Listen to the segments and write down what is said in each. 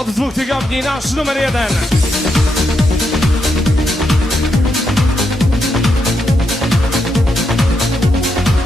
Od dwóch tygodni nasz numer jeden.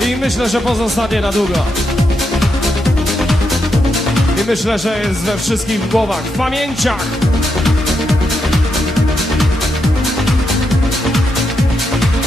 I myślę, że pozostanie na długo. I myślę, że jest we wszystkich głowach, w pamięciach.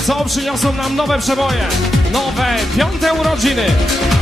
Co przyniosą nam nowe przeboje? Nowe piąte urodziny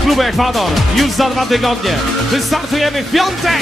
klubu Ekwador. Już za dwa tygodnie. Wystartujemy w piątek!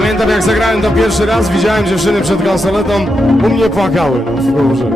Pamiętam jak zagrałem to pierwszy raz, widziałem dziewczyny przed konsoletą, u mnie płakały. No, w górze.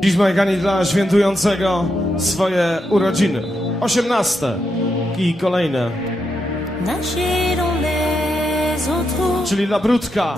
Dziś Majkani dla świętującego swoje urodziny. 18 i kolejne, czyli dla Brudka.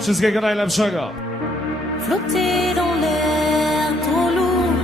Wszystkiego najlepszego.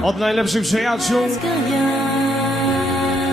Od najlepszych przyjaciół,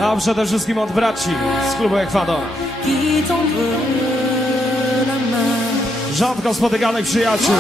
a przede wszystkim od braci z klubu Ekwador. Rzadko spotykanych przyjaciół.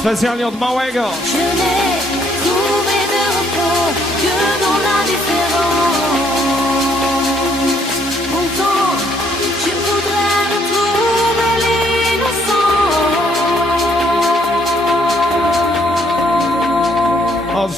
Specjalnie od małego. Je n'ai trouvé de repos que dans la différence.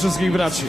Wszystkich braci.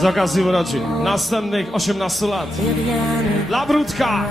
Z okazji urodzin. Następnych 18 lat. Dla Brudka.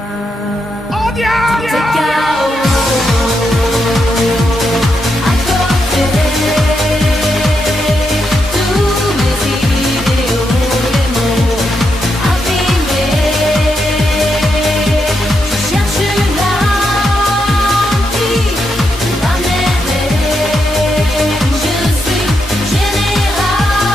Odjazd!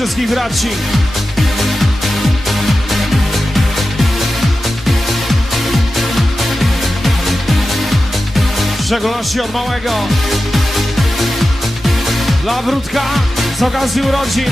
Wszystkich braci. W szczególności od małego. Dla Wrótka z okazji urodzin